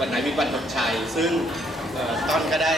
วันไหนมีวันธงชัย ซึ่งเอ่อต้นก็ได้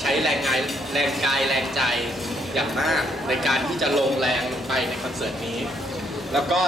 ใช้แรงกายแรงกายแรงใจอย่างมากในการที่จะลงแรงลงไปในคอนเสิร์ตนี้ แล้วก็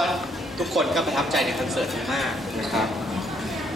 ทุกคนก็ประทับใจในคอนเสิร์ตนี้มากนะครับ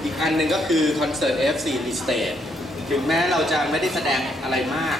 อีกอันหนึ่งก็คือคอนเสิร์ต F4 r e s t a g e ถึงแม้เราจะไม่ได้แสดงอะไรมาก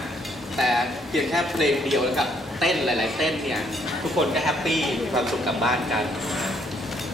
แต่เพียงแค่เพลงเดียวแล้วกับเต้นหลาย ๆ เต้นเนี่ย ทุกคนก็แฮปปี้มีความสุขกลับบ้านกัน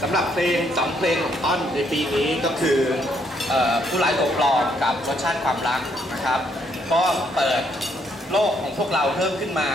สำหรับเพลงสองเพลงของต้นในปีนี้ก็คือเออผู้ร้ายตัวปลอมกับรสชาติความรักนะครับ ก็เปิดโลกของพวกเราเพิ่มขึ้นมา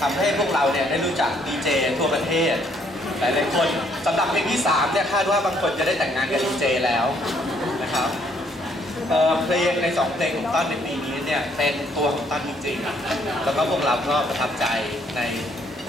ทำให้พวกเราเนี่ยได้รู้จักดีเจทั่วประเทศ หลายๆคนสำหรับเพลงที่3เนี่ยคาดว่าบางคนจะได้แต่งงานกับดีเจแล้วนะครับเอ่อเพลงใน2เพลงของต้นในปีนี้เนี่ยเป็นตัวของต้นจริงๆ แล้วก็พวกเราก็ประทับใจใน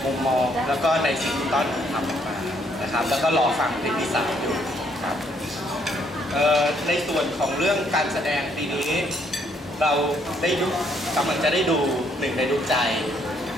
มุมมองแล้วก็ในสิ่งที่ต้นทำออกมา นะครับ แล้วก็รอฟังเพลงที่3อยู่ครับในส่วนของเรื่องการแสดงปีนี้ เราได้ดูกำลังจะได้ดูหนึ่งในดวงใจ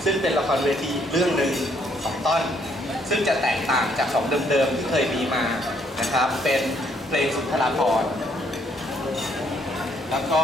ซึ่งเป็นละครเวทีเรื่องหนึ่งของต้น ซึ่งจะแตกต่างจากของเดิมๆที่เคยมีมานะครับ เป็นเพลงสุนทรภรแล้วก็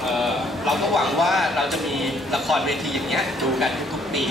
เอ่อเราก็หวังว่าเราจะมีละครเวทีอย่างเงี้ยดูกันทุกปี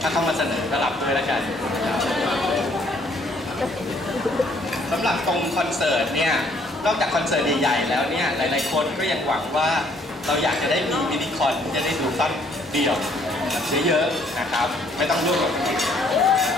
ถ้าเข้ามาเสนอก็รับด้วยแล้วกันนะครับ สำหรับตรงคอนเสิร์ตเนี่ย นอกจากคอนเสิร์ตใหญ่ๆแล้วเนี่ย หลายๆคนก็ยังหวังว่าเราอยากจะได้มีมินิคอนที่จะได้ดูต้นเดียวเยอะๆนะครับ ไม่ต้องยุ่งกับคนอื่น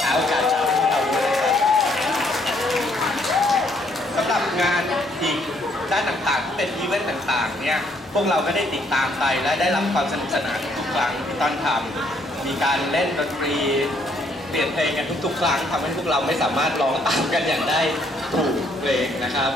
หาโอกาสจากพวกเราด้วยนะครับสำหรับงานอีกด้านต่างๆที่เป็นอีเวนต์ต่างๆเนี่ยพวกเราก็ได้ติดตามไปและได้รับความสนุกสนานทุกครั้งที่ต้อนทำมีการเล่นดนตรีเปลี่ยนเพลงกันทุกๆครั้งทำให้พวกเราไม่สามารถร้องตามกันอย่างได้ ถูกเพลงนะครับ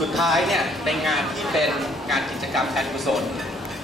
สุดท้ายเนี่ยในงานที่เป็นงานกิจกรรมการกุศล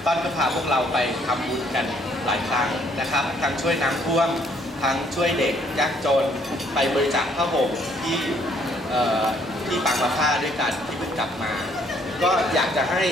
ต้นก็พาพวกเราไปทำบุญกันหลายครั้งนะครับทั้งช่วยน้ำท่วมทั้งช่วยเด็กยากจนไปบริจาคผ้าห่มที่ที่ปางมะผ้าด้วยกันที่เพิ่งกลับมา ก็อยากจะให้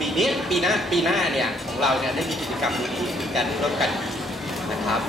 ปีนี้ปีหน้าปีหน้าเนี่ยของเราเนี่ยได้มีกิจกรรมดีๆกันร่วมกันนะครับ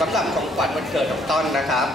สำหรับของขวัญวันเกิดของต้นนะครับ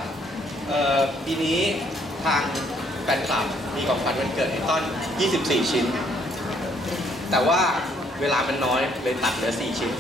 ปีนี้ทางแฟนคลับมีของขวัญวันเกิดให้ต้น24 ชิ้น แต่ว่าเวลามันน้อยเลยตัดเหลือ 4 ชิ้น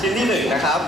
ชิ้นที่ 1 นะครับ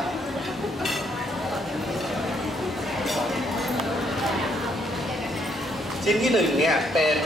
ชิ้นที่ 1 เนี่ย เป็น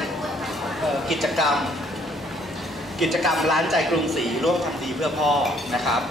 กิจกรรม กิจกรรมร้านใจกรุงศรีร่วมทำดีเพื่อพ่อนะครับ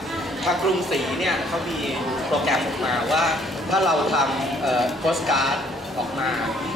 ทางกรุงศรีเนี่ยเขามีโปรแกรมออกมาว่า ถ้าเราทำโพสการ์ดออกมา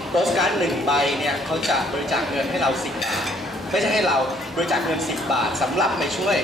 โพสการ์ดหนึ่งใบเนี่ยเขาจะบริจาคเงินให้เรา10บาทไม่ใช่ให้เราบริจาคเงิน 10 บาทสำหรับไปช่วย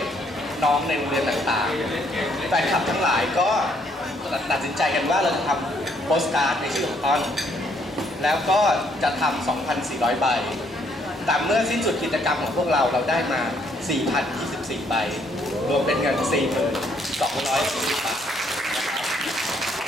น้องในโรงเรียนต่างๆแฟนคลับทั้งหลายก็ตัดสินใจกันว่าเราจะทำโพสการ์ดในชื่อของต้นแล้วก็จะทำ 2,400 ใบ แต่เมื่อสิ้นสุดกิจกรรมของพวกเราเราได้มา 4,024 ใบ รวมเป็นเงิน4,240บาทครับ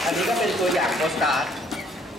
อันนี้ก็เป็นตัวอย่างโปสการ์ด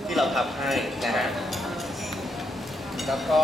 ที่เราทำให้นะฮะ แล้วก็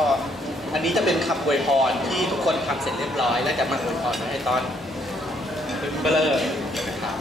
อันนี้จะเป็นคำอวยพรที่ทุกคนทำเสร็จเรียบร้อย และจะมาอวยพรให้ตอนเป็นเบลอรับ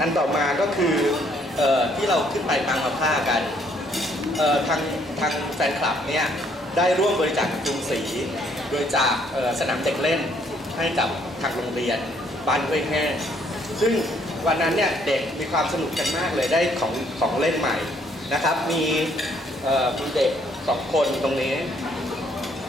อันต่อมาก็คือออที่เราขึ้นไปปางมาผ้ากันทางทางแฟนคลับเนี่ยได้ร่วมบริจาคกับจุงศ รีบริจาคเอ่อสนามเด็กเล่นให้กับทางโรงเรียนบ้านห้วยแห้งซึ่งวันนั้นเนี่ยเด็กมีความสนุกกันมากเลยได้ของของเล่นใหม่นะครับ มีมีเด็กสองคนตรงนี้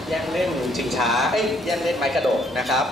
แย่งเล่นชิงช้าเอ้ยแย่งเล่นไม้กระโดดนะครับ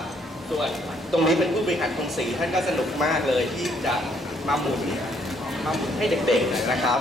ส่วนตรงนี้เป็นผู้บริหารกรุงศรีท่านก็สนุกมากเลยที่จะมาหมุนมาหมุนให้เด็กๆนะครับ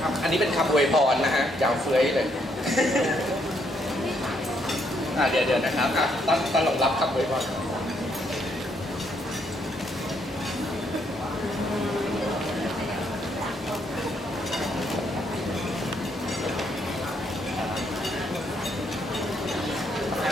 ครับอันนี้เป็นคำอวยพรนะฮะยาวเฟ้ยเลย อ่าเดี๋ยวเดี๋ยวนะครับอะต้องต้องลองรับคำอวยพรอะ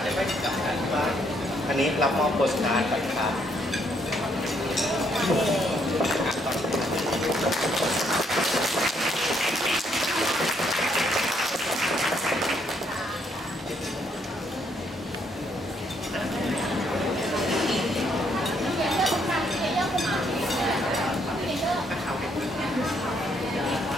เดี๋ยวไปกลับกันที่บ้านอันนี้รับมอบโปสการ์ดก่อนครับ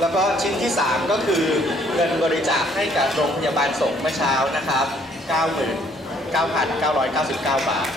แล้วก็ชิ้นที่ 3 ก็คือเงินบริจาคให้กับโรงพยาบาลสงฆ์เมื่อเช้านะครับ99,999 บาท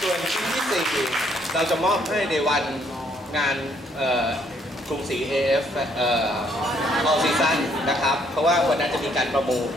ส่วนชิ้นที่ 4 เราจะมอบให้ในวันงานกรุงศรี AF เอ่อ all season นะครับ เพราะว่าวันนั้นจะมีการประมูล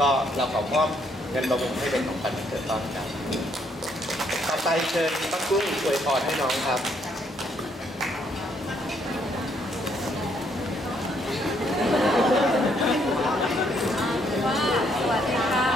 ก็เราขอมอบเงินประมูลให้เป็นของขวัญวันเกิดต้อนครับต่อไปเชิญป้ากุ้งอวยพรให้น้องครับ ว่าสวัสดีค่ะ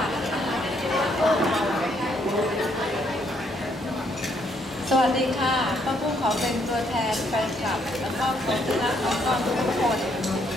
สวัสดีค่ะป้าปุ้งขอเป็นตัวแทนแฟนคลับ แล้วก็คนที่รักน้องกอนทุกคน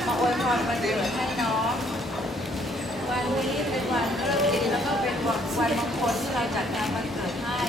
มาอวยพรวันเกิดให้น้อง วันนี้เป็นวันเริ่มดีแล้วก็เป็นวันมงคลที่เราจัดงานวันเกิดให้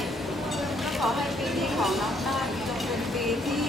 ก็ขอให้ปี นี้ของน้องต้านจงเป็นปีที่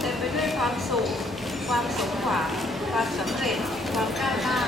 เต็มไปด้วยความสุข ความสมหวังความสำเร็จ ความก้าวหน้า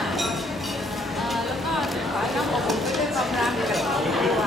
แล้วก็ขอให้น้องอบอุ่นไปด้วยความรักจากครอบครัว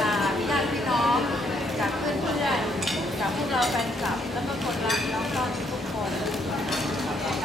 จากญาติพี่น้อง จากเพื่อนเพื่อนจากพวกเราแฟนคลับ แล้วก็คนรักน้องต้อนทุกคน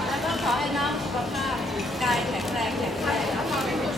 แล้วก็ขอให้น้องสุขภาพกายแข็งแรงแข็งแรง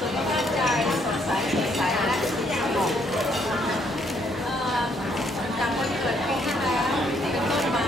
สุขภาพใจสดใสสดใสและสุขภาพเอ่อจากคนเกิดปีที่แล้วเป็นต้นมา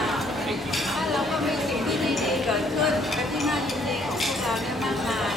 ถ้าเราก็มีสิ่งที่ดีๆเกิดขึ้นเป็นที่น่ายินดีของพวกเราเนี่ยมากมาย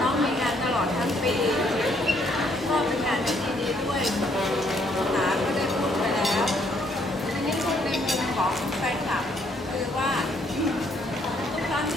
น้องมีงานตลอดทั้งปี ก็เป็นงานที่ดีๆด้วยหาก็ได้พูดไปแล้วทีนี้พูดในมุมของแฟนคลับ คือว่า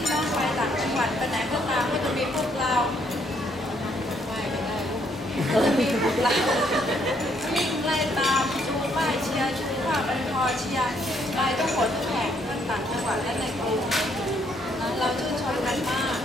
ทุกครั้งที่น้องไปต่างจังหวัดไปไหนก็ตามก็จะมีพวกเราไม่ไม่ได้ลูกก็จะมีพวกเราวิ่งไล่ตามชูป้ายเชียร์ชูผ้าบันคอเชียร์ไปทุกคนทุกแห่งทั้งต่างจังหวัดและในกรุงเราชื่นชมกันมาก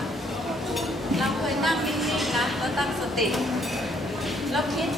เราเคยนั่งนิ่งๆนะแล้วตั้งสติแล้วคิด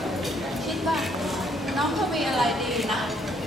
คิดว่าน้องเขามีอะไรดีนะ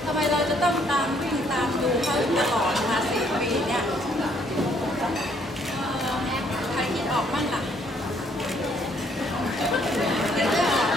ทำไมเราจะต้องตามวิ่งตามดูเขาตลอดมาสี่ปีเนี่ย ใครคิดออกบ้างล่ะคิดไม่ออก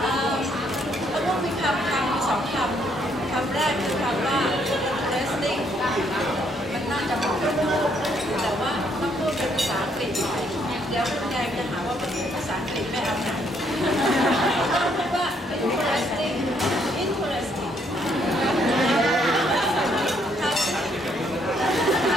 เอ่อแล้วก็มีคำคำมีสองคำคำแรกคือคำว่า testing มันน่าจะบอกแต่ว่าต้องพูดเป็นภาษาอังกฤษหน่อยเดี๋ยวคุณยายจะหาว่าเป็นภาษาอังกฤษไม่เอาไหนต้องพูดว่า interesting interesting ค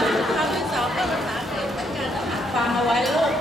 ำคำที่สองเป็นภาษาอังกฤษเหมือนกันอะฟังเอาไว้ลูก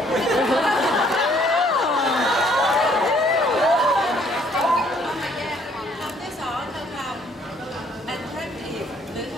คำที่สองคือคำ attractive หรือค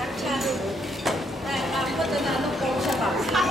ำว่า attraction แต่ตามพจนานุกรมฉบับสี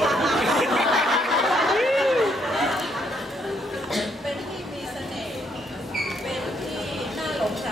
เป็นที่มีเสน่ห์ เป็นที่น่าหลงไหล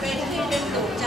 เป็นที่ดึงดูดใจ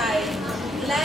และ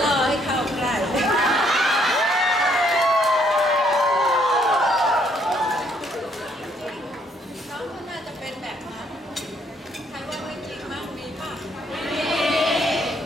รอให้เข้าใกล้น้องก็น่าจะเป็นแบบนั้น ใครว่าไม่จริงมากมีป่ะมี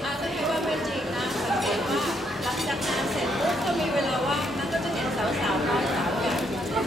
อาถ้าใครว่าไม่จริงนะสังเกตว่าหลังจากงานเสร็จปุ๊บก็มีเวลาว่างนั้นก็จะเห็นสาวๆน้อยสาวใหญ่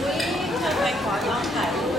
วิ่งเข้าไปขอน้องถ่ายรูป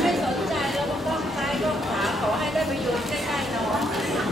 ไม่สนใจแล้วก็กล้องซ้ายกล้องขวาขอให้ได้ไปยืนใกล้ๆน้อง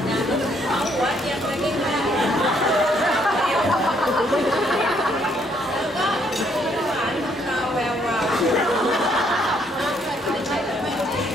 นะเอาหัวเอียงไปใกล้ๆเดี๋ยวแล้วก็หวานตาแวววาว ไม่ใช่ไม่จริง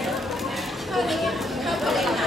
ข้อนี้เข้าไปในไหน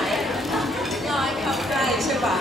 น้อยเข้าใกล้ใช่ป่ะ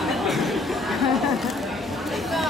ก็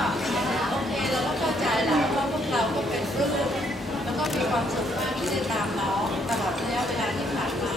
โอเคเราก็เข้าใจแหละว่าพวกเราก็เป็นปลื้มแล้วก็มีความสุขมากที่ได้ตามน้องตลอดระยะเวลาที่ผ่านมา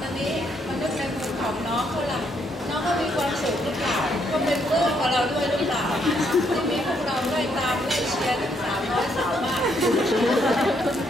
ตอนนี้มันนึกในมุมของน้องเขาล่ะน้องก็มีความ สุขหรือเปล่าก็เป็นเพื่อนของเราด้วยหรือเปล่าที่มีพวกเราไล่ตามไล่เชียร์ถึงสามร้อยสาวมาก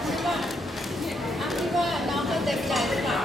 ใช่ป่ะอันที่ว่าน้องก็เต็มใจหรือเปล่า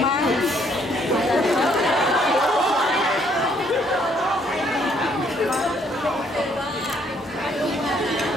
ไม่คือว่ารู้มานะ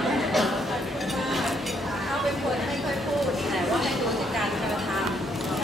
เขาเป็นคนไม่ค่อยพูด แต่ว่าให้ดูจากการกระทำ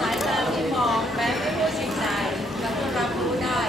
สายตาที่มองแม้ไม่พูดสิ่งใดเราก็รับรู้ได้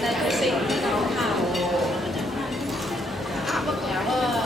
ในทุกสิ่งที่น้องทำเออ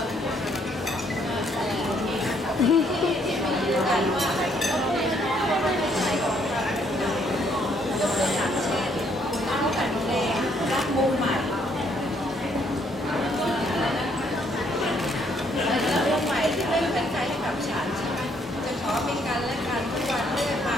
มีกันและกันทุกวันเรื่อยไป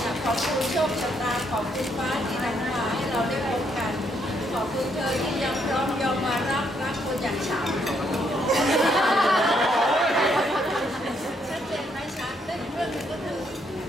อยากขอบคุณโชคชะตาขอบคุณฟ้าที่นำพาให้เราได้พบกัน ขอบคุณเธอที่ยังพร้อมยอมมารับรักคนอย่างฉันชัดเจนไหมชัดเรื่องเรื่องหนึงก็คือ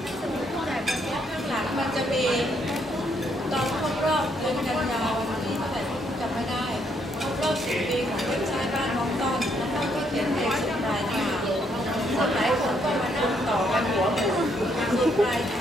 ให้สมุดแต่วันนี้ข้างหลังมันจะมีตอนครบรอบเดือนกันยาวันที่เท่าไหร่จำไม่ได้ครบรอบสิบปีของเว็บไซต์บ้านน้องต้นน้องต้นก็เขียนเพลงสุดปลายทางส่วนหลายคนก็มานั่งต่อกันหัวหมุนสุดปลายทาง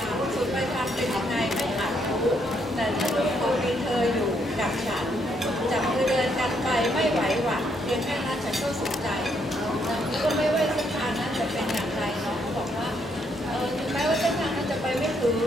เป็นยังไงไม่อาจรู้แต่ถ้าลูกคงมีเธออยู่กับฉันจับมือเดินกันไปไม่ไหวหวัดเพียงแค่นั้นฉันก็สุขใจก็ไม่ว่าเส้นทางนั้นจะเป็นอย่างไรน้องก็บอกว่าเออถึงแม้ว่าเส้นทางนั้นจะไปไม่ถึง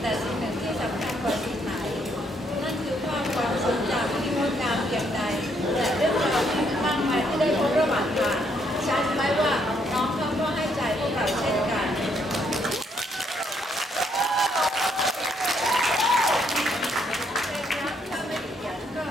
แต่สิ่งหนึ่งที่สำคัญกว่าสิ่งไหน นั่นคือภาพความทรงจำที่งดงามเพียงใดและเรื่องราวที่มากมายที่ได้พบระหว่างทางชัดไหมว่าน้องเขาก็ให้ใจพวกเราเช่นกัน ถ้าไม่เขียนก็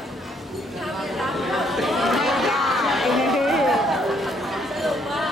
ถ้าไม่รับก็สรุปว่า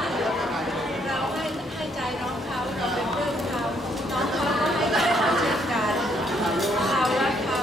เราให้ให้ใจน้องเขาเราเป็นเพื่อนเขาน้องเขาก็ให้ใจเราเช่นกันเรารักเขา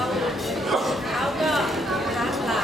เขาก็รักเรา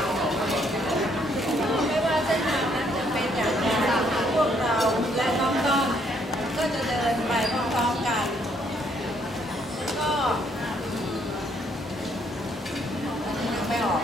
ไม่ว่าเส้นทางนั้นจะเป็นอย่างไรพวกเราและน้องต้อมก็จะเดินไปพร้อมๆกันก็ยังไม่ออก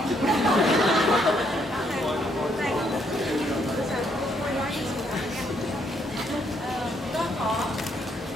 เอ่อก็ขอ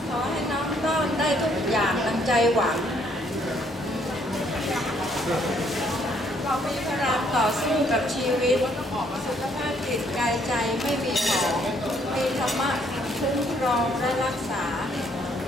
ขอให้น้องต้อนได้ทุกอย่างดังใจหวังเรามีพลังต่อสู้กับชีวิต สุขภาพจิตกายใจไม่มีหมอมีธรรมะคุ้มค รองและรักษา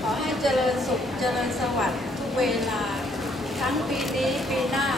ขอให้เจริญสุขเจริญสวัสดิ์ทุกเวลา ทั้งปีนี้ปีหน้า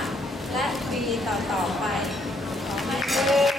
และปีต่อๆไป ขอให้เจริญ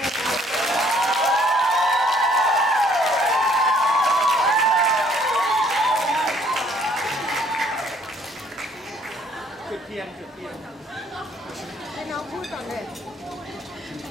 จุดเทียนจุดเทียน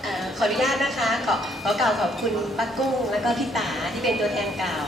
เอ่อขออนุญาตนะคะขอขอกล่าวขอบคุณป้ากุ้ง แล้วก็พี่ตาที่เป็นตัวแทนกล่าว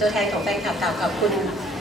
ตัวแทนของแฟนคลับกล่าวขอบคุณ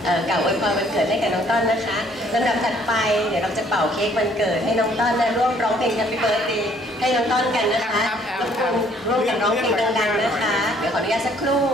เอ่อกล่าวอวยพรวันเกิดให้กับน้องต้นนะคะลำดับถัดไปเดี๋ยวเราจะเป่าเค้กวันเกิดให้น้องต้นและร่วมร้องเพลง Happy Birthday ให้น้องต้นกันนะคะรบกวนร่วมกันร้องเพลงดังๆนะคะ เดี๋ยวขออนุญาตสักครู่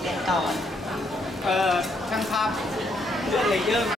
เรียนก่อน เอ่อช่างภาพเลื่อนเลเยอร์มา